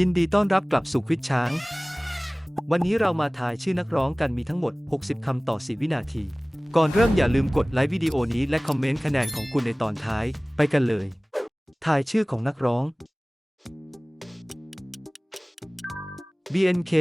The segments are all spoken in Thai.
ยินดีต้อนรับกลับสู่ควิดช้าง วันนี้เรามาทายชื่อนักร้องกันมีทั้งหมด 60 คำต่อ4วินาที ก่อนเริ่มอย่าลืมกดไลค์วิดีโอนี้และคอมเมนต์คะแนนของคุณในตอนท้าย ไปกันเลย ทายชื่อของนักร้อง BNK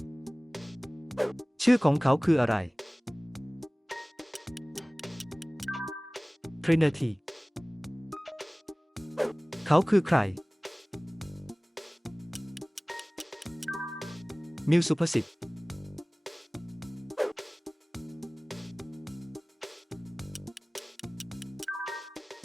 48ชื่อของเขาคืออะไร Trinity เขาคือใคร มิวสุภสิทธิ์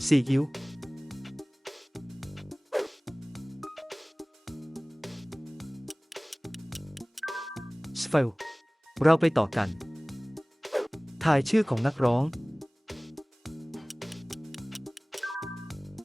สี่คิ้วสเฟลเราไปต่อกัน ถ่ายชื่อของนักร้อง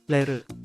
เลเรอ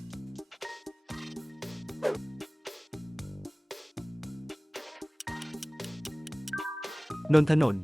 นนทนน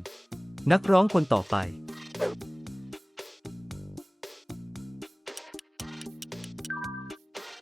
นักร้องคนต่อไป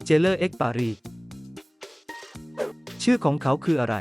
เจเลอร์เอ็กปารี ชื่อของเขาคืออะไร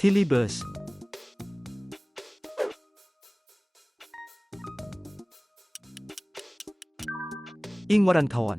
ทิลลี่เบิร์ส อิงวรันทร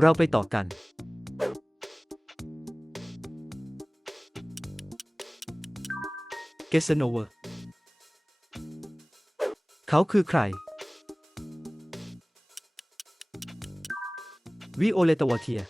เราไปต่อกัน เกสโนเวอร์ เขาคือใคร วิโอเลตวอเทีย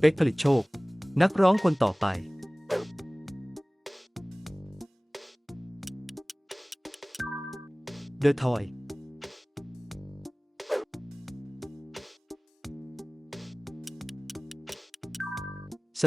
เป็กผลิตโชค นักร้องคนต่อไป เดอะทอย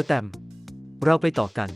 สแตมเราไปต่อกัน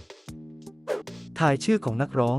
ถ่ายชื่อของนักร้อง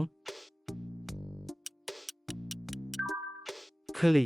เคลี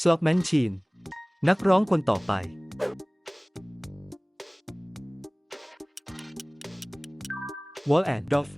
สล็อกแมนชีน นักร้องคนต่อไป วอลแอนดอฟ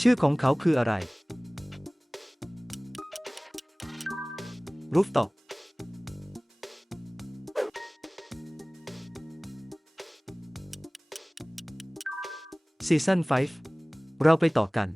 ชื่อของเขาคืออะไร รูฟต o อซีซั่น5 เราไปต่อกัน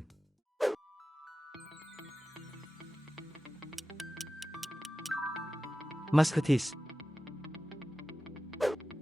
มัสคติส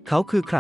เขาคือใคร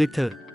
ลิเทอ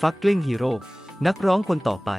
ฟักกลิ้งฮีโร่ นักร้องคนต่อไป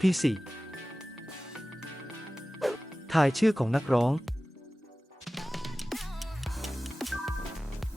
พี่สี่ถ่ายชื่อของนักร้อง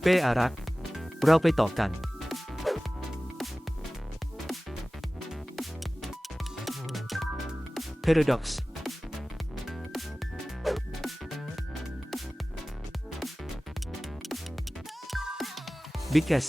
เป้อารัก เราไปต่อกัน Paradox บิ๊กเกส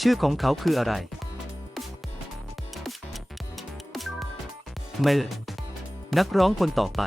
ชื่อของเขาคืออะไร เมล นักร้องคนต่อไป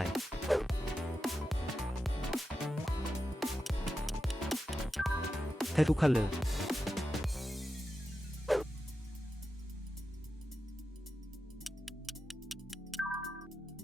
แททุกคันเลย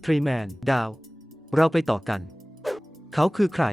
ทรีแมน ดาว เราไปต่อกัน เขาคือใคร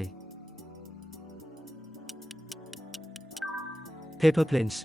Paper Planes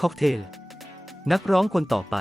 ค็อกเทลนักร้องคนต่อไป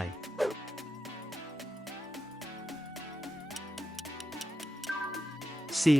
ซี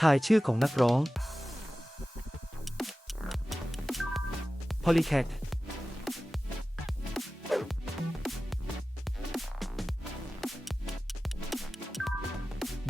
ถ่ายชื่อของนักร้อง Polycat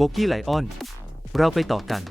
บกี้ไลออน เราไปต่อกัน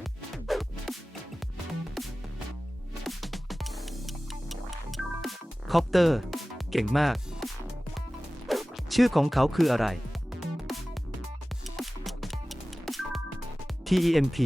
คอปเตอร์ เก่งมาก ชื่อของเขาคืออะไร TEMP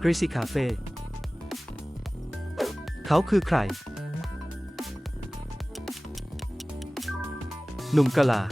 Lomosonic Crazy Cafe เขาคือใคร หนุ่มกะลา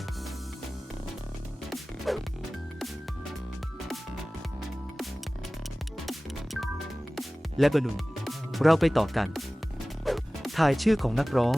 และบนุนเราไปต่อกัน ถ่ายชื่อของนักร้อง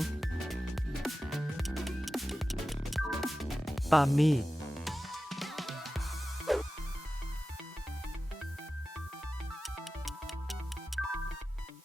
ปามมี่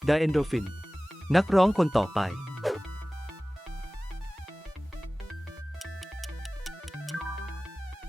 ไดเอนโดฟิน นักร้องคนต่อไป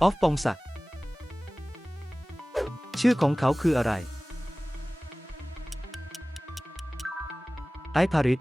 ออฟปองศักดิ์ชื่อของเขาคืออะไร ไอพาริส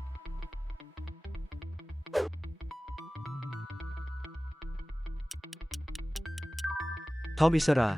ทอมอิสรา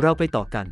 เราไปต่อกัน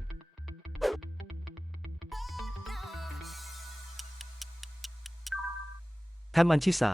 แพมอัญชิสา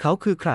เขาคือใคร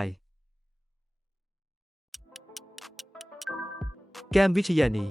แก้มวิชยานี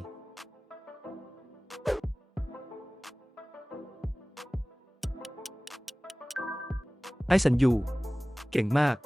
ไอสัญยู เก่งมาก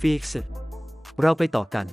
ฟิกซ์เราไปต่อกัน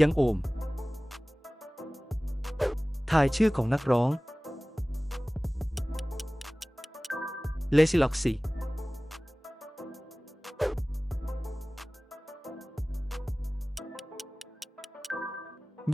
ยังโอม ถ่ายชื่อของนักร้องเลซิล็อกซี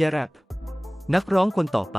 ยาแรปนักร้องคนต่อไป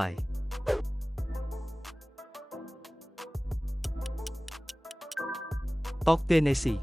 ออกเตเนซี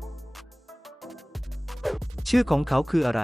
ชื่อของเขาคืออะไร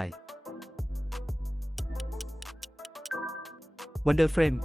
Wonder Frame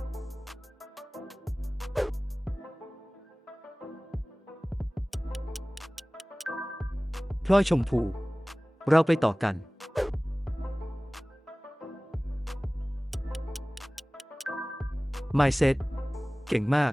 พลอยชมพู เราไปต่อกัน Mindset เก่งมาก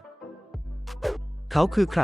เขาคือใคร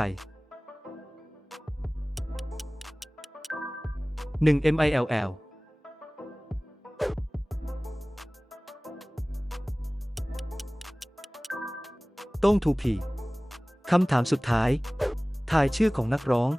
1 MILL โต้งทูพีคำถามสุดท้ายถ่ายชื่อของนักร้อง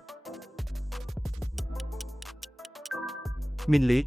มินลิ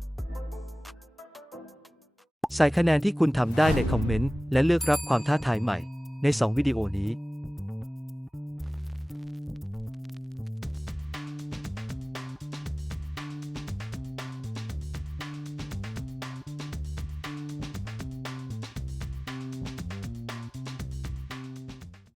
ใส่คะแนนที่คุณทำได้ในคอมเมนต์ และเลือกรับความท้าทายใหม่ใน 2 วิดีโอนี้